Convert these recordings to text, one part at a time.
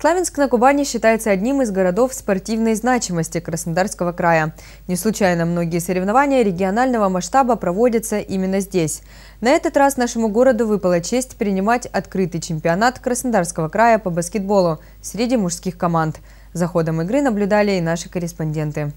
Славянск на Кубани считается одним из городов спортивной значимости Краснодарского края. Не случайно многие соревнования регионального масштаба проводятся именно здесь. На этот раз нашему городу выпала честь принимать открытый чемпионат Краснодарского края по баскетболу среди мужских команд. За ходом игры наблюдали и наши корреспонденты.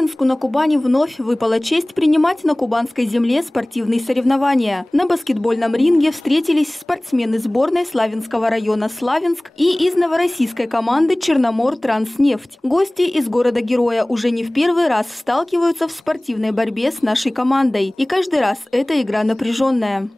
Славянску на Кубани вновь выпала честь принимать на кубанской земле спортивные соревнования. На баскетбольном ринге встретились спортсмены сборной Славянского района Славянск и из новороссийской команды Черномор Транснефть. Гости из города-героя уже не в первый раз сталкиваются в спортивной борьбе с нашей командой. И каждый раз эта игра напряженная.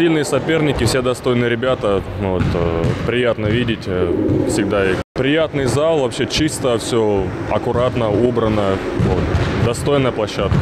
Сильные соперники, все достойные ребята. Вот, э, приятно видеть э, всегда их. Приятный зал, вообще чисто, все аккуратно, убрано. Вот, достойная площадка.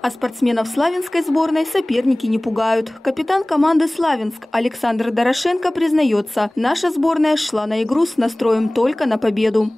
А спортсменов славянской сборной соперники не пугают. Капитан команды «Славянск» Александр Дорошенко признается, наша сборная шла на игру с настроем только на победу.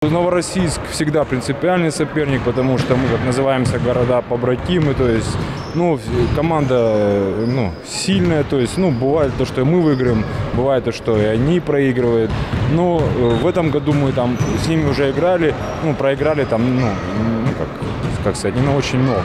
Новороссийск всегда принципиальный соперник, потому что мы, как называемся, города побратимы, то есть, ну, команда, ну, сильная, то есть, ну, бывает то, что мы выиграем, бывает то, что и они проигрывают. Но э, в этом году мы там с ними уже играли, ну, проиграли там, ну, ну как, как сказать, не на очень много.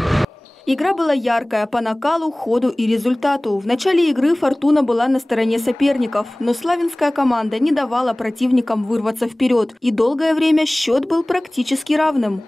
Игра была яркая по накалу, ходу и результату. В начале игры «Фортуна» была на стороне соперников, но славянская команда не давала противникам вырваться вперед, и долгое время счет был практически равным.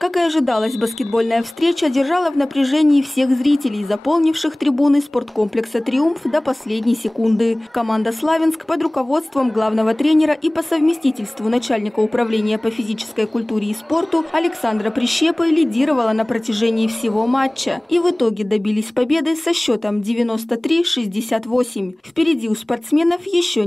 Как и ожидалось, баскетбольная встреча держала в напряжении всех зрителей, заполнивших трибуны спорткомплекса «Триумф» до последней секунды. Команда «Славянск» под руководством главного тренера и по совместительству начальника управления по физической культуре и спорту Александра Прищепы лидировала на протяжении всего матча и в итоге добились победы со счетом 93-68. Впереди у спортсменов еще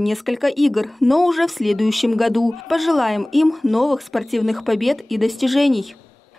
несколько игр, но уже в следующем году. Пожелаем им новых спортивных побед и достижений.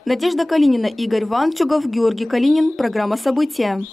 Надежда Калинина, Игорь Ванчугов, Георгий Калинин. Программа «События».